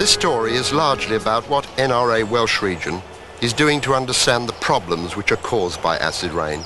This story is largely about what NRA Welsh Region is doing to understand the problems which are caused by acid rain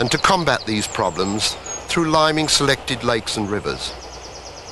and to combat these problems through liming selected lakes and rivers.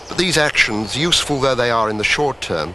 But these actions, useful though they are in the short term,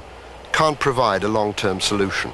can't provide a long-term solution.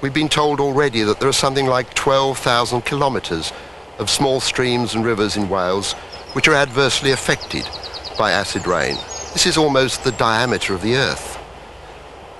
We've been told already that there are something like 12,000 kilometres of small streams and rivers in Wales which are adversely affected by acid rain. This is almost the diameter of the earth.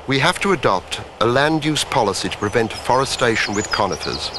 We have to adopt a land use policy to prevent afforestation with conifers,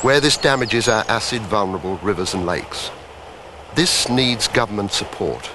where this damages our acid vulnerable rivers and lakes. This needs government support.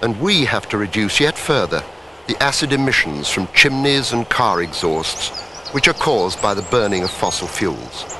And we have to reduce yet further the acid emissions from chimneys and car exhausts which are caused by the burning of fossil fuels.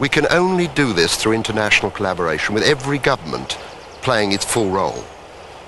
We can only do this through international collaboration with every government playing its full role,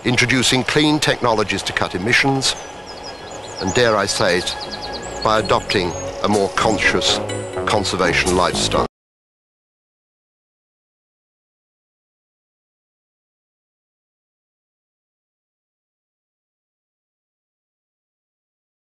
introducing clean technologies to cut emissions, and dare I say it, by adopting a more conscious conservation lifestyle.